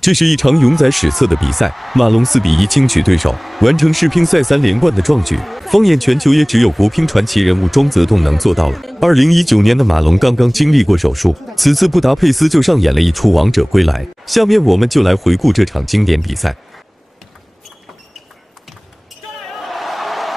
这是一场永载史册的比赛，马龙四比一轻取对手，完成世乒赛三连冠的壮举。放眼全球，也只有国乒传奇人物庄则栋能做到了。二零一九年的马龙刚刚经历过手术，此次布达佩斯就上演了一出王者归来。下面我们就来回顾这场经典比赛。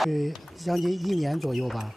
对将近一年左右吧，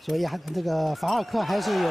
所以还这个法尔克还是有。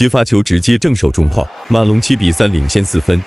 接发球直接正手重炮，马龙七比三领先四分。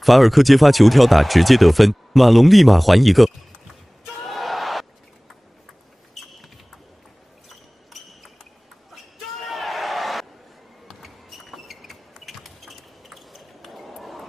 法尔克接发球挑打直接得分，马龙立马还一个。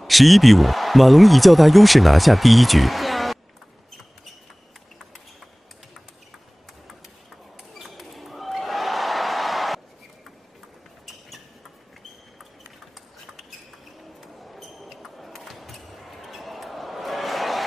十一比五，马龙以较大优势拿下第一局。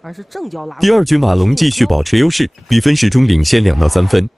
而是正交拉。第二局，马龙继续保持优势，比分始终领先两到三分。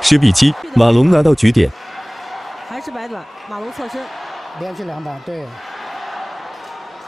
十比七，马龙拿到局点。还是白短，马龙侧身，连续两板，对。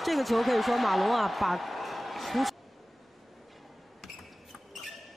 这个球可以说马龙啊，把。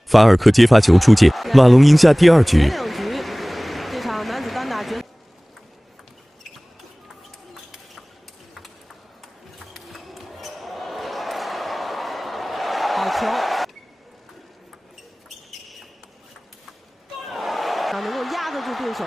法尔科接发球出界，马龙赢下第二局。这场男子单打决。好球！能够压得住对手。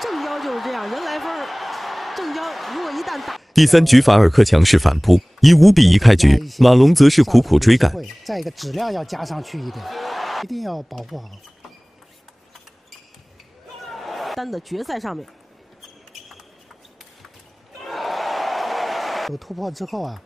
正交就是这样，人来疯。正交如果一旦打。第三局，法尔克强势反扑，以五比一开局。马龙则是苦苦追赶。再一个质量要加上去一点，一定要保护好。单的决赛上面，有突破之后啊，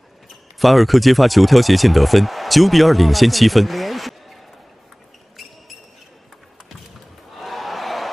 法尔克接发球挑斜线得分，九比二领先七分。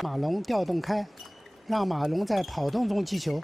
马龙调动开，让马龙在跑动中击球，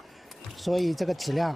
所以这个质量。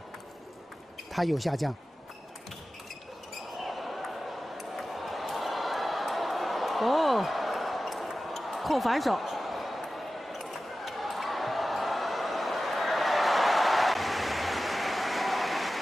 它有下降。哦，扣反手。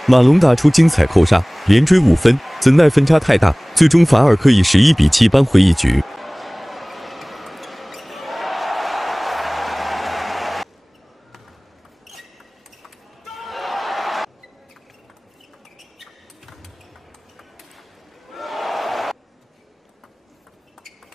马龙打出精彩扣杀，连追五分，怎奈分差太大，最终法尔克以十一比七扳回一局。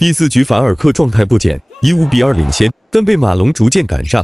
第四局，法尔克状态不减，以五比二领先，但被马龙逐渐赶上。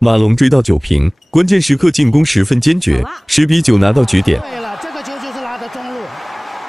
马龙追到九平，关键时刻进攻十分坚决，十比九拿到局点。对了，这个球就是拉的中路，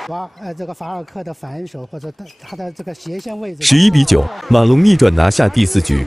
哇，呃，这个法尔克的反手或者他他的这个斜线位置。十一比九，马龙逆转拿下第四局。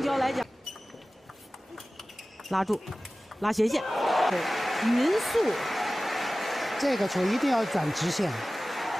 拉住，拉斜线，匀速。这个球一定要转直线，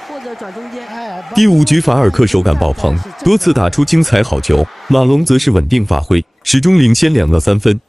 或者转中间。第五局，法尔克手感爆棚，多次打出精彩好球。马龙则是稳定发挥，始终领先两到三分。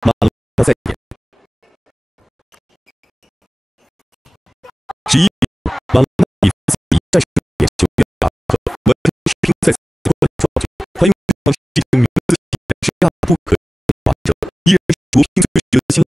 马龙再点。十一，马龙。这个名字显示亚不可王者，依然是国乒最有新。